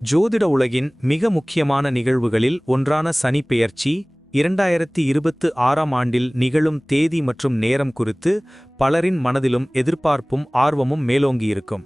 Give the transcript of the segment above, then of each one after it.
ஜோதிட உலகின் மிக முக்கியமான நிகழ்வுகளில் ஒன்றான சனி பெயர்ச்சி இரண்டாயிரத்தி இருபத்து ஆறாம் ஆண்டில் நிகழும் தேதி மற்றும் நேரம் குறித்து பலரின் மனதிலும் எதிர்பார்ப்பும் ஆர்வமும் மேலோங்கியிருக்கும்.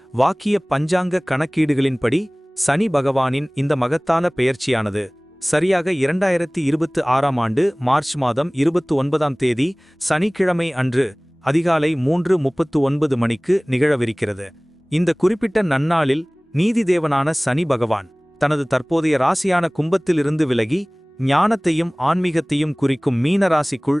வாக்கிய பஞ்சாங்க கணக்கீடுகளின்படி சனி பகவானின் இந்த மகத்தான பெயர்ச்சியானது சரியாக இரண்டாயிரத்தி இருபத்து ஆறாம் ஆண்டு மார்ச் மாதம் இருபத்து ஒன்பதாம் தேதி சனிக்கிழமை அன்று அதிகாலை மூன்று முப்பத்து ஒன்பது மணிக்கு நிகழவிருக்கிறது. இந்த குறிப்பிட்ட நன்னாளில் நீதிதேவனான சனி பகவான் தனது தற்போதைய ராசியான கும்பத்திலிருந்து விலகி ஞானத்தையும் ஆன்மீகத்தையும் குறிக்கும் மீன ராசிக்குள்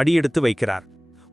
அடியெடுத்து வைக்கிறார்.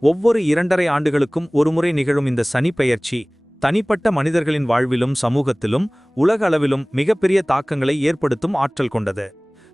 ஒவ்வொரு இரண்டரை ஆண்டுகளுக்கும் ஒருமுறை நிகழும் இந்த சனி பெயர்ச்சி தனிப்பட்ட மனிதர்களின் வாழ்விலும் சமூகத்திலும் உலக அளவிலும் மிகப்பெரிய தாக்கங்களை ஏற்படுத்தும் ஆற்றல் கொண்டது.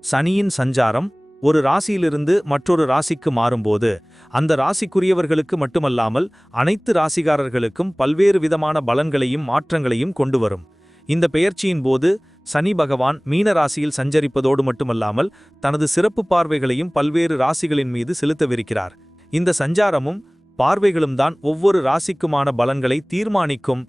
சனியின் சஞ்சாரம் ஒரு ராசியிலிருந்து மற்றொரு ராசிக்கு மாறும்போது அந்த ராசிக்குரியவர்களுக்கு மட்டுமல்லாமல் அனைத்து ராசிகாரர்களுக்கும் பல்வேறு விதமான பலன்களையும் மாற்றங்களையும் கொண்டு வரும். இந்த பெயர்ச்சியின் போது சனி பகவான் மீன ராசியில் சஞ்சரிப்பதோடு மட்டுமல்லாமல் தனது சிறப்பு பார்வைகளையும் பல்வேறு ராசிகளின் மீது செலுத்தவிருக்கிறார். இந்த சஞ்சாரமும் பார்வைகளும் தான் ஒவ்வொரு ராசிக்குமான பலன்களை தீர்மானிக்கும்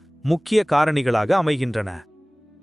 முக்கிய காரணிகளாக அமைகின்றன.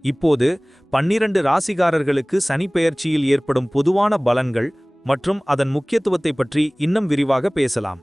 இப்போது பன்னிரண்டு ராசிகாரர்களுக்கு சனி பெயர்ச்சியில் ஏற்படும் பொதுவான பலன்கள் மற்றும் அதன் முக்கியத்துவத்தை பற்றி இன்னும் விரிவாக பேசலாம்.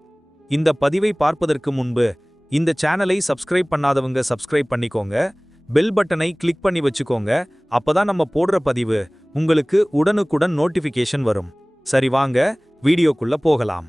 இந்த பதிவை பார்ப்பதற்கு முன்பு இந்த சேனலை சப்ஸ்கிரைப் பண்ணாதவங்க சப்ஸ்கிரைப் பண்ணிக்கோங்க. பெல் பட்டனை கிளிக் பண்ணி வச்சுக்கோங்க. அப்பதான் நம்ம போடுற பதிவு உங்களுக்கு உடனுக்குடன் நோட்டிஃபிகேஷன் வரும். சரி வாங்க வீடியோக்குள்ள போகலாம்.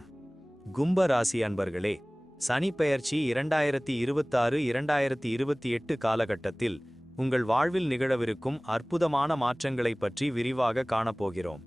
கும்ப ராசி அன்பர்களே சனி பெயர்ச்சி இரண்டாயிரத்தி இருபத்தாறு இரண்டாயிரத்தி இருபத்தி எட்டு காலகட்டத்தில் உங்கள் வாழ்வில் நிகழவிருக்கும் அற்புதமான மாற்றங்களைப் பற்றி விரிவாக காணப்போகிறோம்.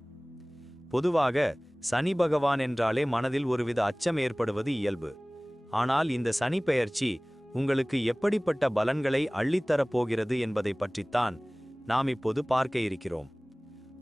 பொதுவாக சனி பகவான் என்றாலே மனதில் ஒருவித அச்சம் ஏற்படுவது இயல்பு. ஆனால் இந்த சனி பெயர்ச்சி உங்களுக்கு எப்படிப்பட்ட பலன்களை அள்ளித்தரப் போகிறது என்பதை பற்றித்தான் நாம் இப்போது பார்க்க இருக்கிறோம்.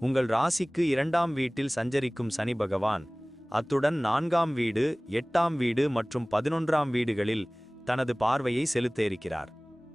உங்கள் ராசிக்கு இரண்டாம் வீட்டில் சஞ்சரிக்கும் சனி பகவான் அத்துடன் நான்காம் வீடு எட்டாம் வீடு மற்றும் பதினொன்றாம் வீடுகளில் தனது பார்வையை செலுத்த இருக்கிறார்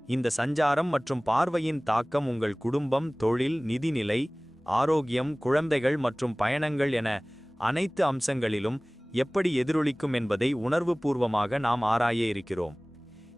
இந்த சஞ்சாரம் மற்றும் பார்வையின் தாக்கம் உங்கள் குடும்பம் தொழில் நிதிநிலை ஆரோக்கியம் குழந்தைகள் மற்றும் பயணங்கள் என அனைத்து அம்சங்களிலும் எப்படி எதிரொலிக்கும் என்பதை உணர்வுபூர்வமாக நாம் ஆராய இருக்கிறோம்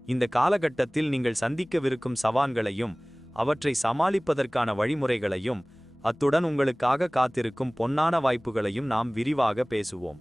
இந்த காலகட்டத்தில் நீங்கள் சந்திக்கவிருக்கும் சவான்களையும் அவற்றை சமாளிப்பதற்கான வழிமுறைகளையும் அத்துடன் உங்களுக்காக காத்திருக்கும் பொன்னான வாய்ப்புகளையும் நாம் விரிவாக பேசுவோம்.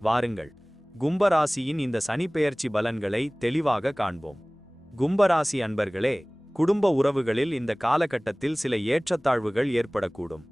வாருங்கள். கும்பராசியின் இந்த சனிப்பெயர்ச்சி பலன்களை தெளிவாக காண்போம். கும்பராசி அன்பர்களே குடும்ப உறவுகளில் இந்த காலகட்டத்தில் சில ஏற்றத்தாழ்வுகள் ஏற்படக்கூடும்.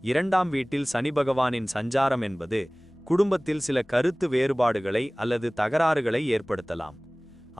இரண்டாம் வீட்டில் சனி பகவானின் சஞ்சாரம் என்பது குடும்பத்தில் சில கருத்து வேறுபாடுகளை அல்லது தகராறுகளை ஏற்படுத்தலாம்.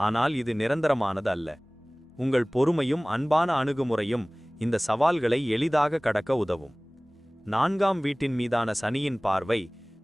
ஆனால் இது நிரந்தரமானது அல்ல உங்கள் பொறுமையும் அன்பான அணுகுமுறையும் இந்த சவால்களை எளிதாக கடக்க உதவும். நான்காம் வீட்டின் மீதான சனியின் பார்வை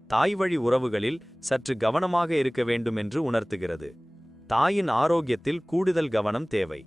தாய்வழி உறவுகளில் சற்று கவனமாக இருக்க வேண்டும் என்று உணர்த்துகிறது. தாயின் ஆரோக்கியத்தில் கூடுதல் கவனம் தேவை.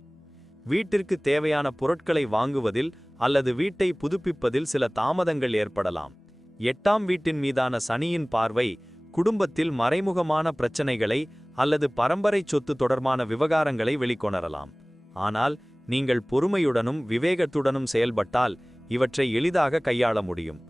வீட்டிற்கு தேவையான பொருட்களை வாங்குவதில் அல்லது வீட்டை புதுப்பிப்பதில் சில தாமதங்கள் ஏற்படலாம். எட்டாம் வீட்டின் மீதான சனியின் பார்வை குடும்பத்தில் மறைமுகமான பிரச்சனைகளை அல்லது பரம்பரை சொத்து தொடர்பான விவகாரங்களை வெளிக்கொணரலாம். ஆனால் நீங்கள் பொறுமையுடனும் விவேகத்துடனும் செயல்பட்டால் இவற்றை எளிதாக கையாள முடியும்.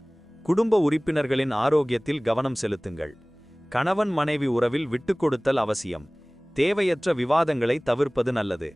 குடும்ப உறுப்பினர்களின் ஆரோக்கியத்தில் கவனம் செலுத்துங்கள். கணவன் மனைவி உறவில் விட்டுக்கொடுத்தல் அவசியம். தேவையற்ற விவாதங்களை தவிர்ப்பது நல்லது.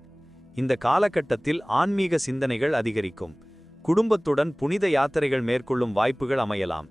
இந்த காலகட்டத்தில் ஆன்மீக சிந்தனைகள் அதிகரிக்கும். குடும்பத்துடன் புனித யாத்திரைகள் மேற்கொள்ளும் வாய்ப்புகள் அமையலாம்.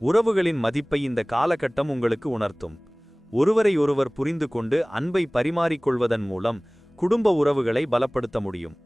உறவுகளின் மதிப்பை இந்த காலகட்டம் உங்களுக்கு உணர்த்தும். ஒருவரையொருவர் புரிந்து கொண்டு அன்பை பரிமாறிக்கொள்வதன் மூலம் குடும்ப உறவுகளை பலப்படுத்த முடியும்.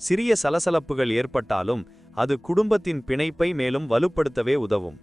சிறிய சலசலப்புகள் ஏற்பட்டாலும் அது குடும்பத்தின் பிணைப்பை மேலும் வலுப்படுத்தவே உதவும்.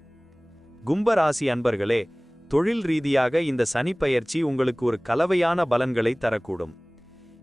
கும்பராசி அன்பர்களே தொழில் ரீதியாக இந்த சனி பயிற்சி உங்களுக்கு ஒரு கலவையான பலன்களை தரக்கூடும்.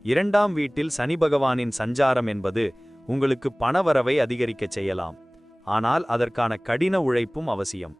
இரண்டாம் வீட்டில் சனி பகவானின் சஞ்சாரம் என்பது உங்களுக்கு பணவரவை அதிகரிக்கச் செய்யலாம். ஆனால் அதற்கான கடின உழைப்பும் அவசியம்.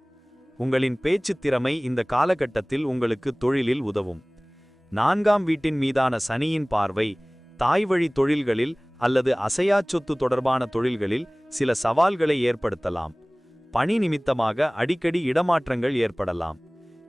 உங்களின் பேச்சுத் திறமை இந்த காலகட்டத்தில் உங்களுக்கு தொழிலில் உதவும். நான்காம் வீட்டின் மீதான சனியின் பார்வை தாய்வழி தொழில்களில் அல்லது அசையா சொத்து தொடர்பான தொழில்களில் சில சவால்களை ஏற்படுத்தலாம். பணி நிமித்தமாக அடிக்கடி இடமாற்றங்கள் ஏற்படலாம்.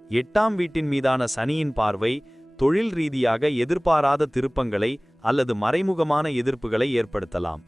எட்டாம் வீட்டின் மீதான சனியின் பார்வை தொழில் ரீதியாக எதிர்பாராத திருப்பங்களை அல்லது மறைமுகமான எதிர்ப்புகளை ஏற்படுத்தலாம்.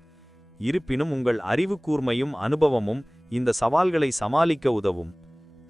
இருப்பினும் உங்கள் அறிவு கூர்மையும் அனுபவமும் இந்த சவால்களை சமாளிக்க உதவும்.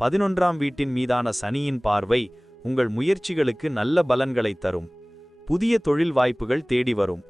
பதினொன்றாம் வீட்டின் மீதான சனியின் பார்வை உங்கள் முயற்சிகளுக்கு நல்ல பலன்களை தரும். புதிய தொழில் வாய்ப்புகள் தேடி வரும்.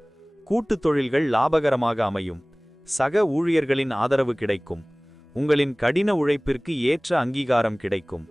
கூட்டுத் தொழில்கள் லாபகரமாக அமையும். சக ஊழியர்களின் ஆதரவு கிடைக்கும். உங்களின் கடின உழைப்பிற்கு ஏற்ற அங்கீகாரம் கிடைக்கும்.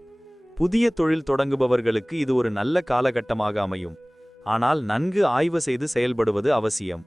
புதிய தொழில் தொடங்குபவர்களுக்கு இது ஒரு நல்ல காலகட்டமாக அமையும். ஆனால் நன்கு ஆய்வு செய்து செயல்படுவது அவசியம்.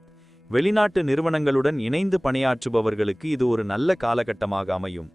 வெளிநாட்டு நிறுவனங்களுடன் இணைந்து பணியாற்றுபவர்களுக்கு இது ஒரு நல்ல காலகட்டமாக அமையும்.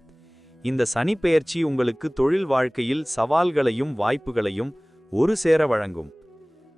இந்த சனி பெயர்ச்சி உங்களுக்கு தொழில் வாழ்க்கையில் சவால்களையும் வாய்ப்புகளையும் ஒரு சேர வழங்கும்.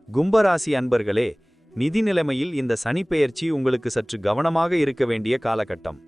கும்பராசி அன்பர்களே நிதி நிலைமையில் இந்த சனி பெயர்ச்சி உங்களுக்கு சற்று கவனமாக இருக்க வேண்டிய காலகட்டம்.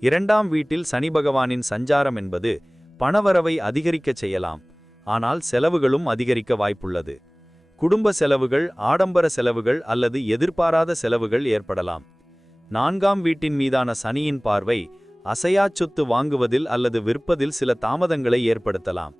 இரண்டாம் வீட்டில் சனி பகவானின் சஞ்சாரம் என்பது பணவரவை அதிகரிக்கச் செய்யலாம். ஆனால் செலவுகளும் அதிகரிக்க வாய்ப்புள்ளது. குடும்ப செலவுகள் ஆடம்பர செலவுகள் அல்லது எதிர்பாராத செலவுகள் ஏற்படலாம். நான்காம் வீட்டின் மீதான சனியின் பார்வை அசையாச் சொத்து வாங்குவதில் அல்லது விற்பதில் சில தாமதங்களை ஏற்படுத்தலாம்.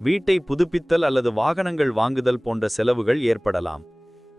வீட்டை புதுப்பித்தல் அல்லது வாகனங்கள் வாங்குதல் போன்ற செலவுகள் ஏற்படலாம்.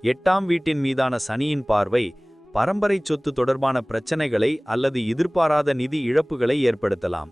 எட்டாம் வீட்டின் மீதான சனியின் பார்வை பரம்பரை சொத்து தொடர்பான பிரச்சனைகளை அல்லது எதிர்பாராத நிதி இழப்புகளை ஏற்படுத்தலாம்.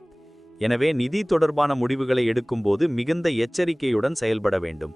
எனவே நிதி தொடர்பான முடிவுகளை எடுக்கும்போது மிகுந்த எச்சரிக்கையுடன் செயல்பட வேண்டும்.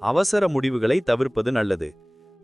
அவசர முடிவுகளை தவிர்ப்பது நல்லது.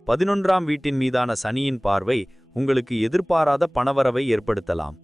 பதினொன்றாம் வீட்டின் மீதான சனியின் பார்வை உங்களுக்கு எதிர்பாராத பணவரவை ஏற்படுத்தலாம்.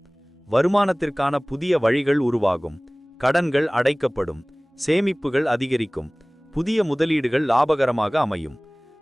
வருமானத்திற்கான புதிய வழிகள் உருவாகும். கடன்கள் அடைக்கப்படும். சேமிப்புகள் அதிகரிக்கும். புதிய முதலீடுகள் லாபகரமாக அமையும்.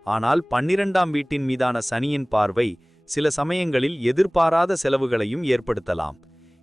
ஆனால் பன்னிரண்டாம் வீட்டின் மீதான சனியின் பார்வை சில சமயங்களில் எதிர்பாராத செலவுகளையும் ஏற்படுத்தலாம்.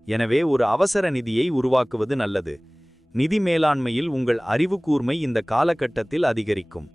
எனவே ஒரு அவசர நிதியை உருவாக்குவது நல்லது. நிதி மேலாண்மையில் உங்கள் அறிவு கூர்மை இந்த காலகட்டத்தில் அதிகரிக்கும்.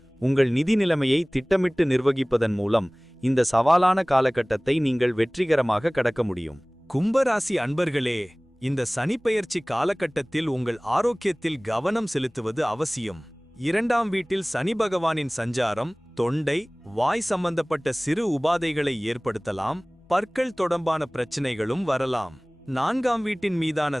உங்கள் நிதி நிலைமையை திட்டமிட்டு நிர்வகிப்பதன் மூலம் இந்த சவாலான காலகட்டத்தை நீங்கள் வெற்றிகரமாக கடக்க முடியும். கும்பராசி அன்பர்களே இந்த சனிப்பெயர்ச்சி காலகட்டத்தில் உங்கள் ஆரோக்கியத்தில் கவனம் செலுத்துவது அவசியம். இரண்டாம் வீட்டில் சனி பகவானின் சஞ்சாரம் தொண்டை வாய் சம்பந்தப்பட்ட சிறு உபாதைகளை ஏற்படுத்தலாம் பற்கள் தொடர்பான பிரச்சினைகளும் வரலாம். நான்காம் வீட்டின் மீதான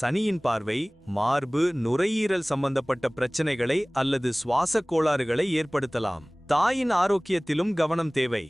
சனியின் பார்வை மார்பு நுரையீரல் சம்பந்தப்பட்ட பிரச்சனைகளை அல்லது சுவாச கோளாறுகளை ஏற்படுத்தலாம். தாயின் ஆரோக்கியத்திலும் கவனம் தேவை.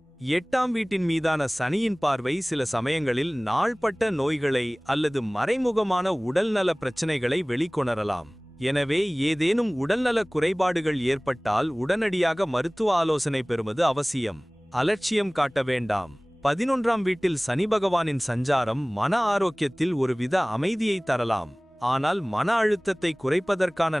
எட்டாம் வீட்டின் மீதான சனியின் பார்வை சில சமயங்களில் நாள்பட்ட நோய்களை அல்லது மறைமுகமான உடல்நல பிரச்சனைகளை வெளிக்கொணரலாம். எனவே ஏதேனும் உடல்நல குறைபாடுகள் ஏற்பட்டால் உடனடியாக மருத்துவ ஆலோசனை பெறுவது அவசியம். அலட்சியம் காட்ட வேண்டாம். பதினொன்றாம் வீட்டில் சனி பகவானின் சஞ்சாரம் மன ஆரோக்கியத்தில் ஒருவித அமைதியை தரலாம். ஆனால் மன அழுத்தத்தை குறைப்பதற்கான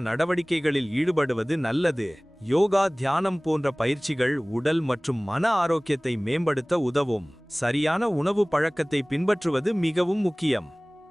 நடவடிக்கைகளில் ஈடுபடுவது நல்லது. யோகா தியானம் போன்ற பயிற்சிகள் உடல் மற்றும் மன ஆரோக்கியத்தை மேம்படுத்த உதவும். சரியான உணவு பழக்கத்தை பின்பற்றுவது மிகவும் முக்கியம்.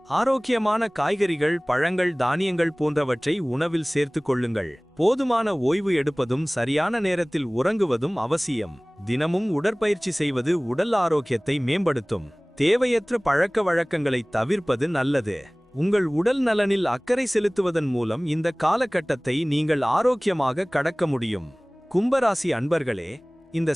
ஆரோக்கியமான காய்கறிகள் பழங்கள் தானியங்கள் போன்றவற்றை உணவில் சேர்த்து கொள்ளுங்கள். போதுமான ஓய்வு எடுப்பதும் சரியான நேரத்தில் உறங்குவதும் அவசியம். தினமும் உடற்பயிற்சி செய்வது உடல் ஆரோக்கியத்தை மேம்படுத்தும். தேவையற்ற பழக்க வழக்கங்களை தவிர்ப்பது நல்லது. உங்கள் உடல் நலனில் அக்கறை செலுத்துவதன் மூலம் இந்த காலகட்டத்தை நீங்கள் ஆரோக்கியமாக கடக்க முடியும். கும்பராசி அன்பர்களே இந்த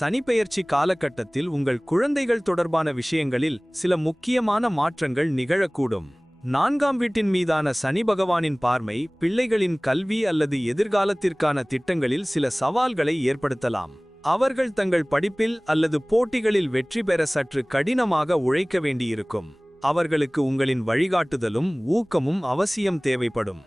சனிப்பெயர்ச்சி காலகட்டத்தில் உங்கள் குழந்தைகள் தொடர்பான விஷயங்களில் சில முக்கியமான மாற்றங்கள் நிகழக்கூடும். நான்காம் வீட்டின் மீதான சனி பகவானின் பார்மை பிள்ளைகளின் கல்வி அல்லது எதிர்காலத்திற்கான திட்டங்களில் சில சவால்களை ஏற்படுத்தலாம். அவர்கள் தங்கள் படிப்பில் அல்லது போட்டிகளில் வெற்றி பெற சற்று கடினமாக உழைக்க வேண்டியிருக்கும். அவர்களுக்கு உங்களின் வழிகாட்டுதலும் ஊக்கமும் அவசியம் தேவைப்படும்.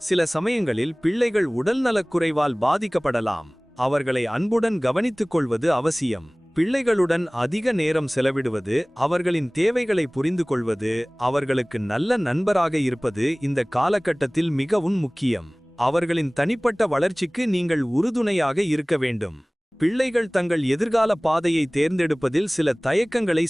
சில சமயங்களில் பிள்ளைகள் உடல்நலக்குறைவால் பாதிக்கப்படலாம். அவர்களை அன்புடன் கவனித்துக் கொள்வது அவசியம். பிள்ளைகளுடன் அதிக நேரம் செலவிடுவது அவர்களின் தேவைகளை புரிந்து கொள்வது அவர்களுக்கு நல்ல நண்பராக இருப்பது இந்த காலகட்டத்தில் மிகவும் முக்கியம். அவர்களின் தனிப்பட்ட வளர்ச்சிக்கு நீங்கள் உறுதுணையாக இருக்க வேண்டும். பிள்ளைகள் தங்கள் எதிர்கால பாதையை தேர்ந்தெடுப்பதில் சில தயக்கங்களை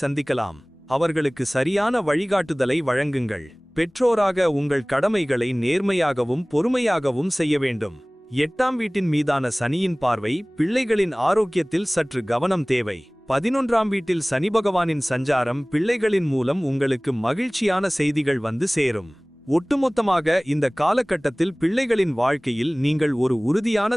சந்திக்கலாம். அவர்களுக்கு சரியான வழிகாட்டுதலை வழங்குங்கள். பெற்றோராக உங்கள் கடமைகளை நேர்மையாகவும் பொறுமையாகவும் செய்ய வேண்டும். எட்டாம் வீட்டின் மீதான சனியின் பார்வை பிள்ளைகளின் ஆரோக்கியத்தில் சற்று கவனம் தேவை. பதினொன்றாம் வீட்டில் சனி பகவானின் சஞ்சாரம் பிள்ளைகளின் மூலம் உங்களுக்கு மகிழ்ச்சியான செய்திகள் வந்து சேரும். ஒட்டுமொத்தமாக இந்த காலகட்டத்தில் பிள்ளைகளின் வாழ்க்கையில் நீங்கள் ஒரு உறுதியான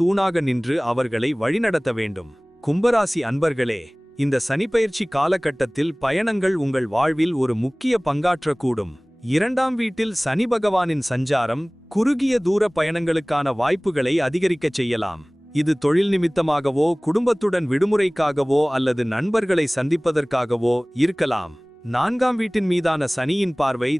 தூணாக நின்று அவர்களை வழிநடத்த வேண்டும். கும்பராசி அன்பர்களே இந்த சனிப்பயிற்சி காலகட்டத்தில் பயணங்கள் உங்கள் வாழ்வில் ஒரு முக்கிய பங்காற்றக்கூடும். இரண்டாம் வீட்டில் சனி பகவானின் சஞ்சாரம் குறுகிய தூர பயணங்களுக்கான வாய்ப்புகளை அதிகரிக்கச் செய்யலாம். இது தொழில் நிமித்தமாகவோ குடும்பத்துடன் விடுமுறைக்காகவோ அல்லது நண்பர்களை சந்திப்பதற்காகவோ இருக்கலாம். நான்காம் வீட்டின் மீதான சனியின் பார்வை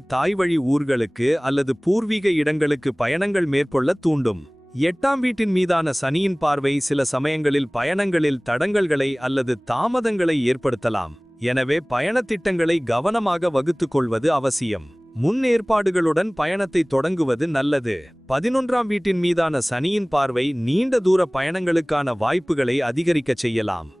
தாய்வழி ஊர்களுக்கு அல்லது பூர்வீக இடங்களுக்கு பயணங்கள் மேற்கொள்ள தூண்டும். எட்டாம் வீட்டின் மீதான சனியின் பார்வை சில சமயங்களில் பயணங்களில் தடங்கல்களை அல்லது தாமதங்களை ஏற்படுத்தலாம். எனவே பயணத் திட்டங்களை கவனமாக வகுத்துக் கொள்வது அவசியம். முன்னேற்பாடுகளுடன் பயணத்தை தொடங்குவது நல்லது. பதினொன்றாம் வீட்டின் மீதான சனியின் பார்வை நீண்ட தூர பயணங்களுக்கான வாய்ப்புகளை அதிகரிக்கச் செய்யலாம்.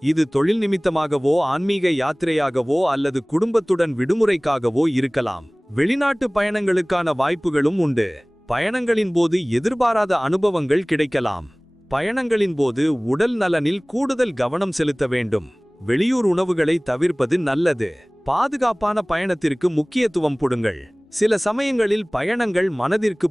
இது தொழில் நிமித்தமாகவோ ஆன்மீக யாத்திரையாகவோ அல்லது குடும்பத்துடன் விடுமுறைக்காகவோ இருக்கலாம். வெளிநாட்டு பயணங்களுக்கான வாய்ப்புகளும் உண்டு. பயணங்களின் போது எதிர்பாராத அனுபவங்கள் கிடைக்கலாம். பயணங்களின் போது உடல் நலனில் கூடுதல் கவனம் செலுத்த வேண்டும். வெளியூர் உணவுகளை தவிர்ப்பது நல்லது. பாதுகாப்பான பயணத்திற்கு முக்கியத்துவம் கொடுங்கள். சில சமயங்களில் பயணங்கள் மனதிற்கு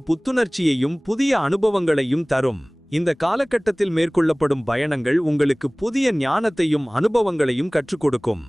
புத்துணர்ச்சியையும் புதிய அனுபவங்களையும் தரும். இந்த காலகட்டத்தில் மேற்கொள்ளப்படும் பயணங்கள் உங்களுக்கு புதிய ஞானத்தையும் அனுபவங்களையும் கற்றுக் கொடுக்கும்.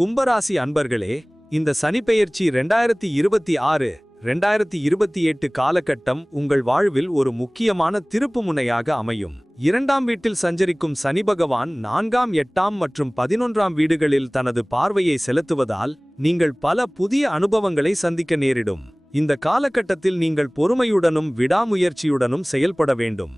கும்பராசி அன்பர்களே இந்த சனிப்பெயர்ச்சி ரெண்டாயிரத்தி இருபத்தி ஆறு ரெண்டாயிரத்தி இருபத்தி எட்டு காலகட்டம் உங்கள் வாழ்வில் ஒரு முக்கியமான திருப்புமுனையாக அமையும். இரண்டாம் வீட்டில் சஞ்சரிக்கும் சனி பகவான் நான்காம் எட்டாம் மற்றும் பதினொன்றாம் வீடுகளில் தனது பார்வையை செலுத்துவதால் நீங்கள் பல புதிய அனுபவங்களை சந்திக்க நேரிடும். இந்த காலகட்டத்தில் நீங்கள் பொறுமையுடனும் விடாமுயற்சியுடனும் செயல்பட வேண்டும்.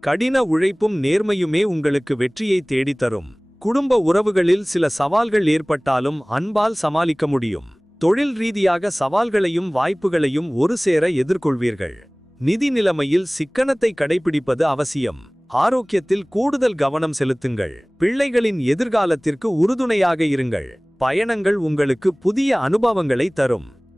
கடின உழைப்பும் நேர்மையுமே உங்களுக்கு வெற்றியை தேடித்தரும். குடும்ப உறவுகளில் சில சவால்கள் ஏற்பட்டாலும் அன்பால் சமாளிக்க முடியும். தொழில் ரீதியாக சவால்களையும் வாய்ப்புகளையும் ஒரு சேர எதிர்கொள்வீர்கள். நிதி நிலைமையில் சிக்கனத்தை கடைபிடிப்பது அவசியம். ஆரோக்கியத்தில் கூடுதல் கவனம் செலுத்துங்கள். பிள்ளைகளின் எதிர்காலத்திற்கு உறுதுணையாக இருங்கள். பயணங்கள் உங்களுக்கு புதிய அனுபவங்களை தரும்.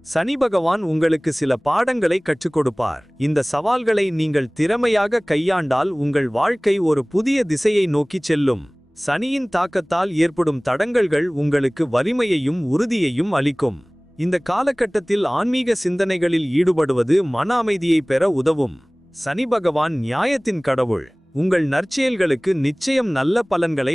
சனி பகவான் உங்களுக்கு சில பாடங்களை கற்றுக் கொடுப்பார் இந்த சவால்களை நீங்கள் திறமையாக கையாண்டால் உங்கள் வாழ்க்கை ஒரு புதிய திசையை நோக்கிச் செல்லும். சனியின் தாக்கத்தால் ஏற்படும் தடங்கல்கள் உங்களுக்கு வலிமையையும் உறுதியையும் அளிக்கும். இந்த காலகட்டத்தில் ஆன்மீக சிந்தனைகளில் ஈடுபடுவது மன அமைதியை பெற உதவும். சனி பகவான் நியாயத்தின் கடவுள். உங்கள் நற்செயல்களுக்கு நிச்சயம் நல்ல பலன்களை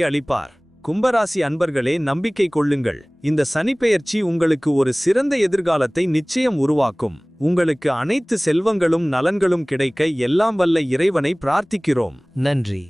அளிப்பார். கும்பராசி அன்பர்களே நம்பிக்கை கொள்ளுங்கள். இந்த சனிப்பெயர்ச்சி உங்களுக்கு ஒரு சிறந்த எதிர்காலத்தை நிச்சயம் உருவாக்கும். உங்களுக்கு அனைத்து செல்வங்களும் நலன்களும் கிடைக்க எல்லாம் வல்ல இறைவனை பிரார்த்திக்கிறோம். நன்றி.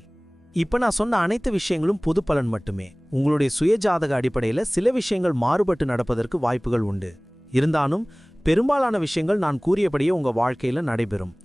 இப்போ நான் சொன்ன அனைத்து விஷயங்களும் பொது பலன் மட்டுமே. உங்களுடைய சுயஜாதக அடிப்படையில் சில விஷயங்கள் மாறுபட்டு நடப்பதற்கு வாய்ப்புகள் உண்டு. இருந்தாலும் பெரும்பாலான விஷயங்கள் நான் கூறியபடியே உங்கள் வாழ்க்கையில் நடைபெறும்.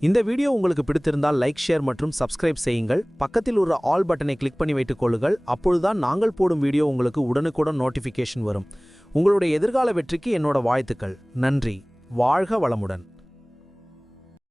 இந்த வீடியோ உங்களுக்கு பிடித்திருந்தால் லைக் ஷேர் மற்றும் சப்ஸ்கிரைப் செய்யுங்கள். பக்கத்தில் உள்ள ஆல் பட்டனை கிளிக் பண்ணி வைத்துக் கொள்ளுங்கள். அப்பொழுதுதான் நாங்கள் போடும் வீடியோ உங்களுக்கு உடனுக்குடன் நோட்டிஃபிகேஷன் வரும். உங்களுடைய எதிர்கால வெற்றிக்கு என்னோட வாழ்த்துக்கள். நன்றி. வாழ்க வளமுடன்.